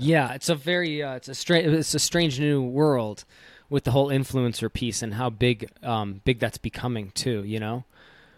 Yeah, it's a very uh, it's a strange it's a strange new world with the whole influencer piece and how big um, big that's becoming too. You know,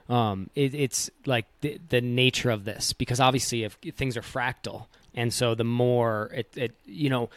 um, it, it's like the, the nature of this because obviously if things are fractal, and so the more it, it you know.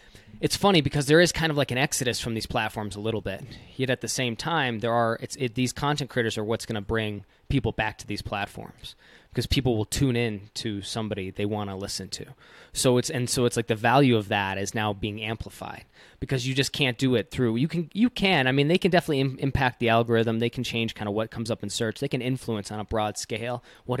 It's funny because there is kind of like an exodus from these platforms a little bit. Yet at the same time, there are it's it, these content creators are what's going to bring people back to these platforms because people will tune in to somebody they want to listen to. So it's and so it's like the value of that is now being amplified because you just can't do it through you can you can I mean they can definitely Im- impact the algorithm. They can change kind of what comes up in search. They can influence on a broad scale what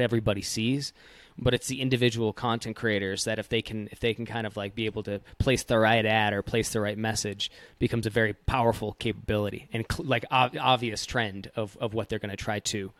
everybody sees. But it's the individual content creators that if they can if they can kind of like be able to place the right ad or place the right message becomes a very powerful capability and cl- like ob- obvious trend of of what they're going to try to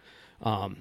um,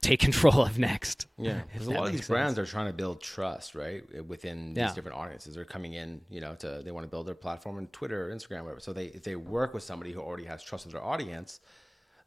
take control of next. Yeah, because a lot of these brands sense. are trying to build trust, right, within these Yeah. different audiences. They're coming in, you know, to they want to build their platform on Twitter, or Instagram, whatever. So they if they work with somebody who already has trust with their audience,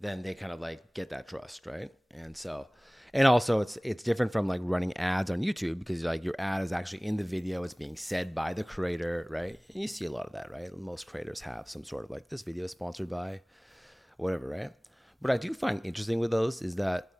then they kind of like get that trust, right? And so, and also it's it's different from like running ads on YouTube because like your ad is actually in the video, it's being said by the creator, right? And you see a lot of that, right? Most creators have some sort of like this video is sponsored by whatever, right? What I do find interesting with those is that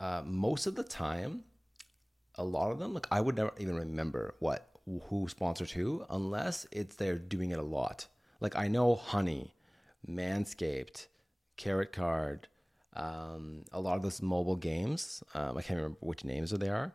uh, most of the time, a lot of them, like I would never even remember what who sponsored who unless it's they're doing it a lot. Like I know Honey, Manscaped, Karat Card, um, a lot of those mobile games. Um, I can't remember which names they are,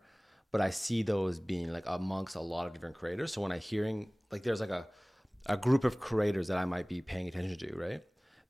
but I see those being like amongst a lot of different creators. So when I hearing like there's like a a group of creators that I might be paying attention to, right?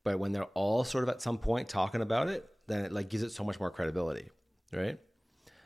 But when they're all sort of at some point talking about it, then it like gives it so much more credibility, right?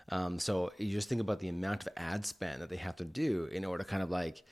Um, so you just think about the amount of ad spend that they have to do in order to kind of like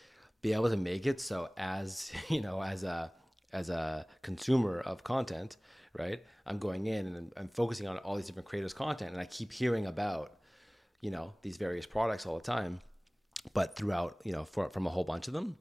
be able to make it so as you know as a as a consumer of content, right? I'm going in and I'm- I'm focusing on all these different creators' content, and I keep hearing about you know these various products all the time, but throughout you know for, from a whole bunch of them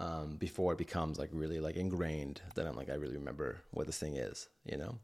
um, before it becomes like really like ingrained. Then I'm like I really remember what this thing is, you know.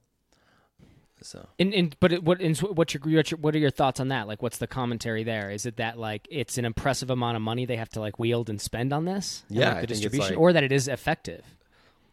So And, and but it, what and so what's your, what's your what are your thoughts on that? Like, what's the commentary there? Is it that like it's an impressive amount of money they have to like wield and spend on this? Yeah, like, the distribution, like- or that it is effective.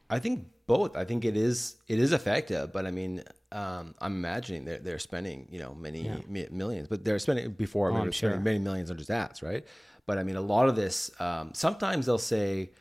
I think both. I think it is it is effective, but I mean, um, I'm imagining they're they're spending you know many mi- millions, but they're spending before maybe Oh, I'm spending many millions on just ads, right? But I mean, a lot of this. Um, sometimes they'll say,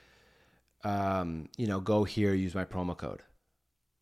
um, you know, go here, use my promo code,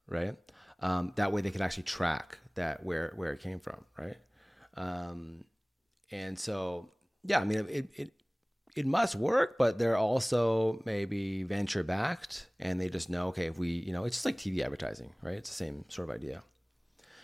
right? Um, that way they can actually track that where where it came from, right? Um, and so yeah, I mean, it it it must work, but they're also maybe venture backed and they just know, okay, if we, you know, it's just like TV advertising, right? It's the same sort of idea.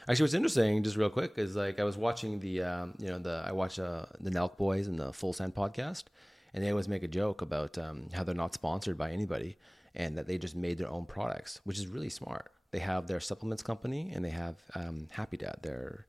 Actually, what's interesting, just real quick, is like I was watching the, um, you know, the I watch uh, the Nelk Boys and the Full Send podcast, and they always make a joke about um, how they're not sponsored by anybody and that they just made their own products, which is really smart. They have their supplements company and they have um, Happy Dad, their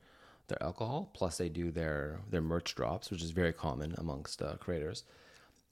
their alcohol, plus they do their their merch drops, which is very common amongst uh, creators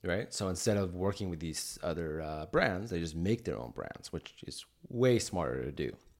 right? So instead of working with these other uh, brands, they just make their own brands, which is way smarter to do.